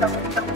Gracias.